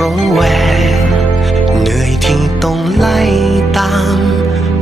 ร้องแวง เหนื่อยที่ต้องไล่ตาม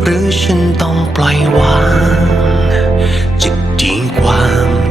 หรือฉันต้องปล่อยวางจะดีกว่า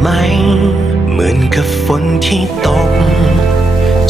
ไหม เหมือนกับฝนที่ตก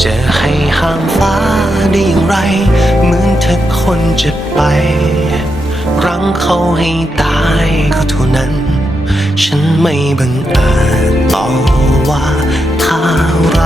จะให้ห้ามฟ้าได้อย่างไร เหมือนเธอคนจะไป รั้งเขาให้ตายก็เท่านั้น ฉันไม่บังอิญต่อว่าถ้าไร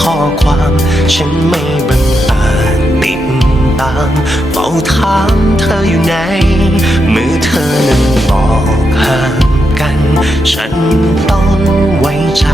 ข้อความ ฉันไม่บังอิญติดตามเฝ้าถามเธออยู่ไหนเมื่อเธอนั้นบอกห่างกัน ฉันต้องไว้ใจ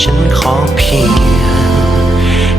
ฉันขอเพียง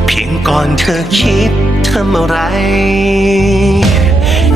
เพียงก่อนเธอคิดทำอะไร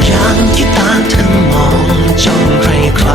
อยางที่ตาเธอมอง จ้องใครใคร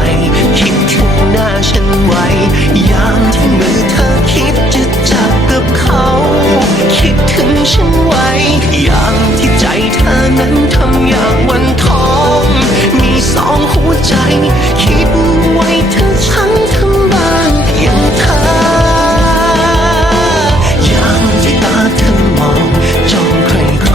คิดถึงหน้าฉันไว้ยามที่มือเธอคิดจะจับกับเขาคิด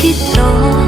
ที่ตกจ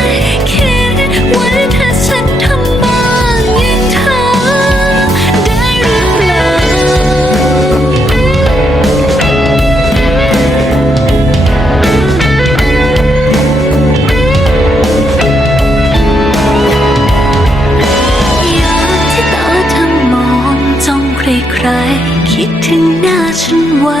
ถึงหน้าฉันไว้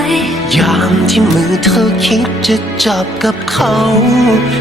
ยามที่มือเธอคิดจะจับกับเขา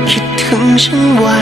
คิดถึงฉันไว้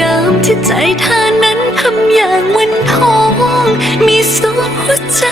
ยามที่ใจเธอนั้นทำอย่างวันทอง มีสองหัวใจ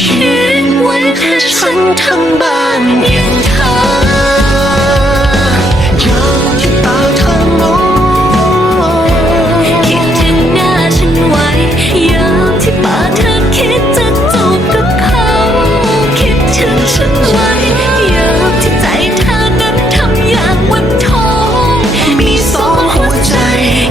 คิดไว้ถ้าฉันทำบ้านอย่างเธอ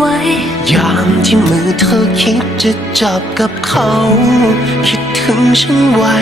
ไว้ ยามที่มือเธอคิดจะจับกับเขา คิดถึงฉันไว้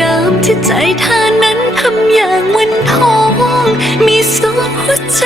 ยามที่ใจเธอนั้นทำอย่างวันทอง มีสองหัวใจ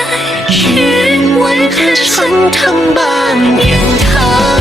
คิดไว้แค่ฉันทั้งบ้านย่างเธอ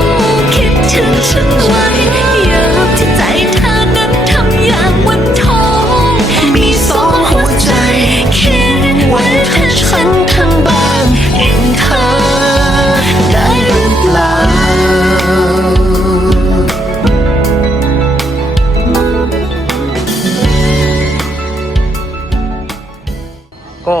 ก้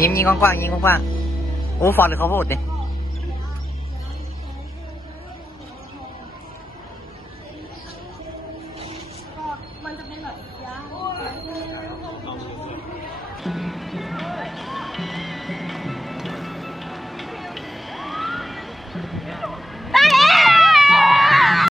ยิ้มยิ้มกว้างๆยิ้มกว้างๆอู้ฟอร์หรือเขาพูดเนี่ยมันจะเป็นแบบยาว